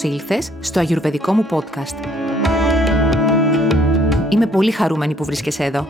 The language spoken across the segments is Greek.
Καλώς ήλθες στο αγιουρβεδικό μου podcast. Είμαι πολύ χαρούμενη που βρίσκεσαι εδώ.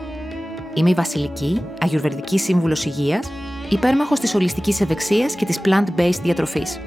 Είμαι η Βασιλική, αγιουρβεδική σύμβουλος υγείας, υπέρμαχος της ολιστικής ευεξίας και της plant-based διατροφής.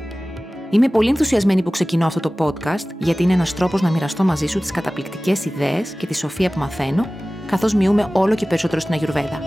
Είμαι πολύ ενθουσιασμένη που ξεκινώ αυτό το podcast, γιατί είναι ένας τρόπος να μοιραστώ μαζί σου τις καταπληκτικές ιδέες και τη σοφία που μαθαίνω, καθώς μειούμε όλο και περισσότερο στην Αγιουρβέδα.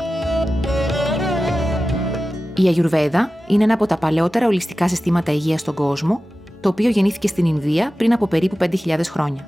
Η Αγιουρβέδα είναι ένα από τα παλαιότερα ολιστικά συστήματα υγείας στον κόσμο το οποίο γεννήθηκε στην Ινδία πριν από περίπου 5.000 χρόνια.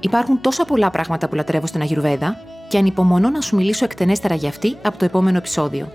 Υπάρχουν τόσα πολλά πράγματα που λατρεύω στην Αγιουρβέδα και ανυπομονώ να σου μιλήσω εκτενέστερα για αυτή από το επόμενο επεισόδιο.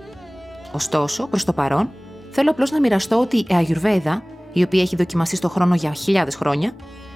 Ωστόσο, προς το παρόν, θέλω απλώς να μοιραστώ ότι η Αγιουρβέδα, η οποία έχει δοκιμαστεί στον χρόνο για χιλιάδες χρόνια,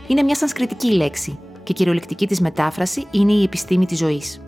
είναι μια σανσκριτική λέξη και κυριολεκτική της μετάφραση είναι η επιστήμη της ζωής.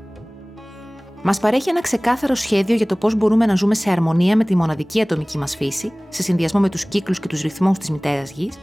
Μας παρέχει ένα ξεκάθαρο σχέδιο για το πώς μπορούμε να ζούμε σε αρμονία με τη μοναδική ατομική μας φύση, σε συνδυασμό με τους κύκλους και τους ρυθμούς της μητέρας γης,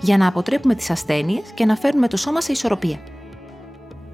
για να αποτρέπουμε τις ασθένειες και να φέρνουμε το σώμα σε ισορροπία.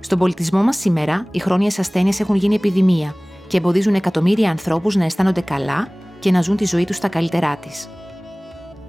Στον πολιτισμό μας σήμερα, οι χρόνιες ασθένειες έχουν γίνει επιδημία και εμποδίζουν εκατομμύρια ανθρώπους να αισθάνονται καλά και να ζουν τη ζωή τους στα καλύτερά της.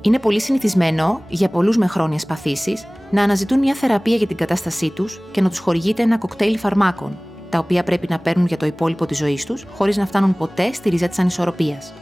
Είναι πολύ συνηθισμένο για πολλούς με χρόνιες παθήσεις να αναζητούν μια θεραπεία για την κατάστασή τους και να τους χορηγείται ένα κοκτέιλ φαρμάκων, τα οποία πρέπει να παίρνουν για το υπόλοιπο της ζωής τους, χωρίς να φτάνουν ποτέ στη ρίζα της ανισορροπίας.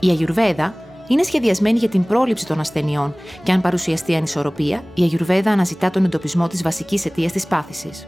Η Αγιουρβέδα είναι σχεδιασμένη για την πρόληψη των ασθενειών και αν παρουσιαστεί ανισορροπία, η Αγιουρβέδα αναζητά τον εντοπισμό της βασικής αιτίας της πάθησης.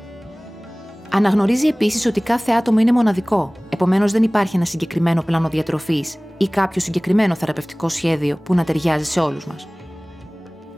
Αναγνωρίζει επίσης ότι κάθε άτομο είναι μοναδικό, επομένως δεν υπάρχει ένα συγκεκριμένο πλάνο διατροφής ή κάποιο συγκεκριμένο θεραπευτικό σχέδιο που να ταιριάζει σε όλους μας.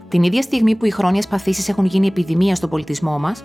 Την ίδια στιγμή που οι χρόνιες παθήσεις έχουν γίνει επιδημία στον πολιτισμό μας,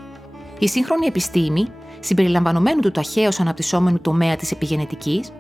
η σύγχρονη επιστήμη συμπεριλαμβανομένου του ταχαίως αναπτυσσόμενου τομέα της επιγενετικής,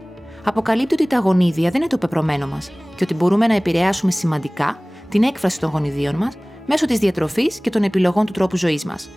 αποκαλύπτει ότι τα γονίδια δεν είναι το πεπρωμένο μας και ότι μπορούμε να επηρεάσουμε σημαντικά την έκφραση των γονιδίων μας μέσω της διατροφής και των επιλογών του τρόπου ζωής μας.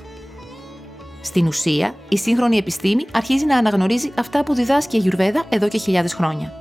Στην ουσία, η σύγχρονη επιστήμη αρχίζει να αναγνωρίζει αυτά που διδάσκει η Αγιουρβέδα εδώ και χιλιάδες χρόνια.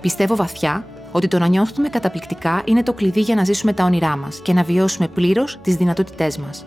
Πιστεύω βαθιά ότι το να νιώθουμε καταπληκτικά είναι το κλειδί για να ζήσουμε τα όνειρά μας και να βιώσουμε πλήρως τις δυνατότητές μας.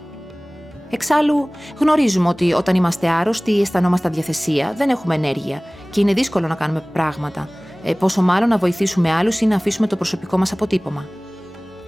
Εξάλλου, γνωρίζουμε ότι όταν είμαστε άρρωστοι ή αισθανόμαστε αδιαθεσία, δεν έχουμε ενέργεια και είναι δύσκολο να κάνουμε πράγματα. Ε, πόσο μάλλον να βοηθήσουμε άλλους ή να αφήσουμε το προσωπικό μας αποτύπωμα.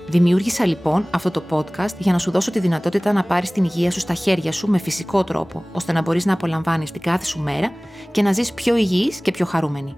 Δημιούργησα λοιπόν αυτό το podcast για να σου δώσω τη δυνατότητα να πάρεις την υγεία σου στα χέρια σου με φυσικό τρόπο, ώστε να μπορείς να απολαμβάνεις την κάθε σου μέρα και να ζεις πιο υγιής και πιο χαρούμενη.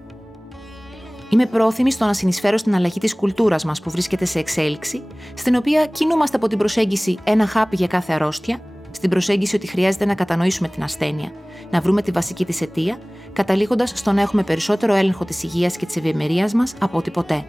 Είμαι πρόθυμη στο να συνεισφέρω στην αλλαγή της κουλτούρας μας που βρίσκεται σε εξέλιξη, στην οποία κινούμαστε από την προσέγγιση ένα χάπι για κάθε αρρώστια στην προσέγγιση ότι χρειάζεται να κατανοήσουμε την ασθένεια, να βρούμε τη βασική της αιτία, καταλήγοντας στο να έχουμε περισσότερο έλεγχο της υγείας και της ευημερίας μας από ό,τι ποτέ.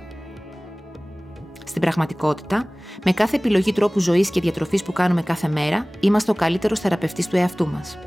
Στην πραγματικότητα, με κάθε επιλογή τρόπου ζωής και διατροφής που κάνουμε κάθε μέρα, είμαστε ο καλύτερος θεραπευτής του εαυτού μας.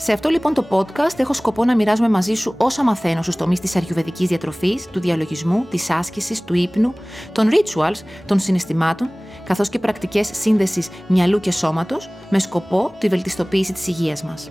Σε αυτό λοιπόν το podcast έχω σκοπό να μοιράζομαι μαζί σου όσα μαθαίνω στους τομείς της αριουβεδική διατροφής, του διαλογισμού, της άσκησης, του ύπνου, των rituals, των συναισθημάτων, καθώς και πρακτικές σύνδεσης μυαλού και σώματος με σκοπό τη βελτιστοποίηση της υγείας μας.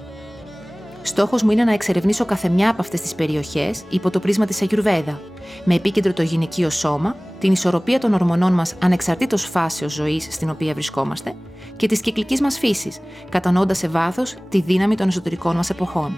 Στόχος μου είναι να εξερευνήσω κάθε μια από αυτές τις περιοχές υπό το πρίσμα της Αγιουρβέδα, με επίκεντρο το γυναικείο σώμα, την ισορροπία των ορμονών μας ανεξαρτήτως φάσεως ζωής στην οποία βρισκόμαστε και της κυκλικής μας φύσης, κατανοώντας σε βάθος τη δύναμη των εσωτερικών μας εποχών.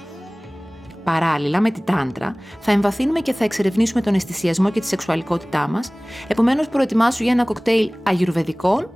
Παράλληλα με την τάντρα, θα εμβαθύνουμε και θα εξερευνήσουμε τον αισθησιασμό και τη σεξουαλικότητά μας, επομένως προετοιμάσου για ένα κοκτέιλ αγιουρβεδικών,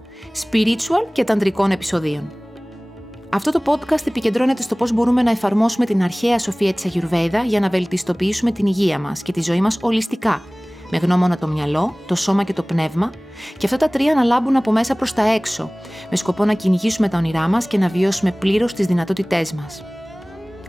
spiritual και ταντρικών επεισοδίων. Αυτό το podcast επικεντρώνεται στο πώς μπορούμε να εφαρμόσουμε την αρχαία σοφία της Αγιουρβέδα για να βελτιστοποιήσουμε την υγεία μας και τη ζωή μας ολιστικά, με γνώμονα το μυαλό, το σώμα και το πνεύμα, και αυτά τα τρία να λάμπουν από μέσα προς τα έξω, με σκοπό να κυνηγήσουμε τα όνειρά μας και να βιώσουμε πλήρως τις δυνατότητές μας.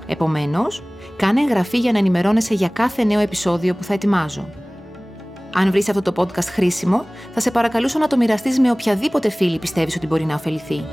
Επομένως, κάνε εγγραφή για να ενημερώνεσαι για κάθε νέο επεισόδιο που θα ετοιμάζω. Αν βρεις αυτό το podcast χρήσιμο, θα σε παρακαλούσα να το μοιραστείς με οποιαδήποτε φίλη πιστεύεις ότι μπορεί να ωφεληθεί.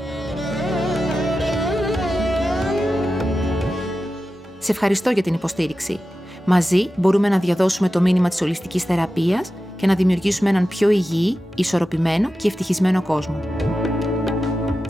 Σε ευχαριστώ για την υποστήριξη. Μαζί μπορούμε να διαδώσουμε το μήνυμα της ολιστικής θεραπείας και να δημιουργήσουμε έναν πιο υγιή, ισορροπημένο και ευτυχισμένο κόσμο.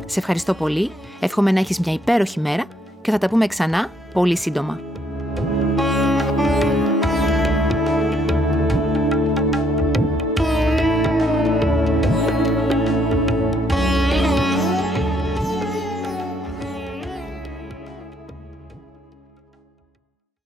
Σε ευχαριστώ πολύ, εύχομαι να έχεις μια υπέροχη μέρα και θα τα πούμε ξανά πολύ σύντομα.